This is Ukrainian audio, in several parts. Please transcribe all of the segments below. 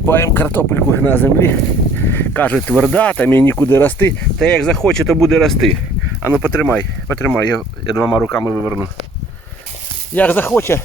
Насипаємо картопельку на землі. Кажуть, тверда, там їй нікуди рости. Та як захоче, то буде рости. А ну потримай, потримай, я, я двома руками виверну. Як захоче,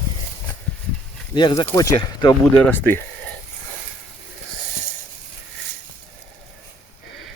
як захоче, то буде рости.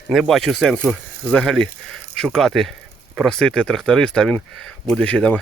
Не бачу сенсу взагалі шукати, просити тракториста, він буде ще там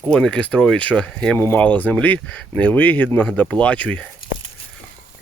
коники строїть, що йому мало землі, невигідно, доплачуй.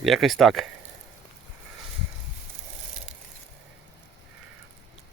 Якось так.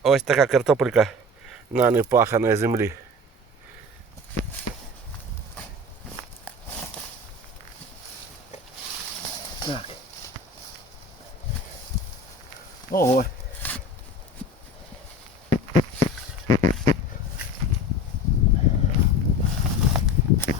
Ось така картопелька на непаханій землі. Так. Ого.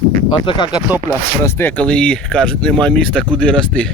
Ось така картопля росте, коли її кажуть, нема міста, куди рости.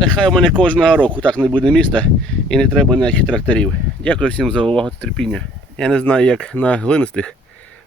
Та хай у мене кожного року так не буде міста і не треба ніяких тракторів. Дякую всім за увагу та терпіння. Я не знаю, як на глинистих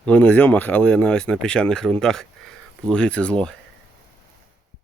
глинозйомах, але на ось на піщаних ґрунтах плуги це зло.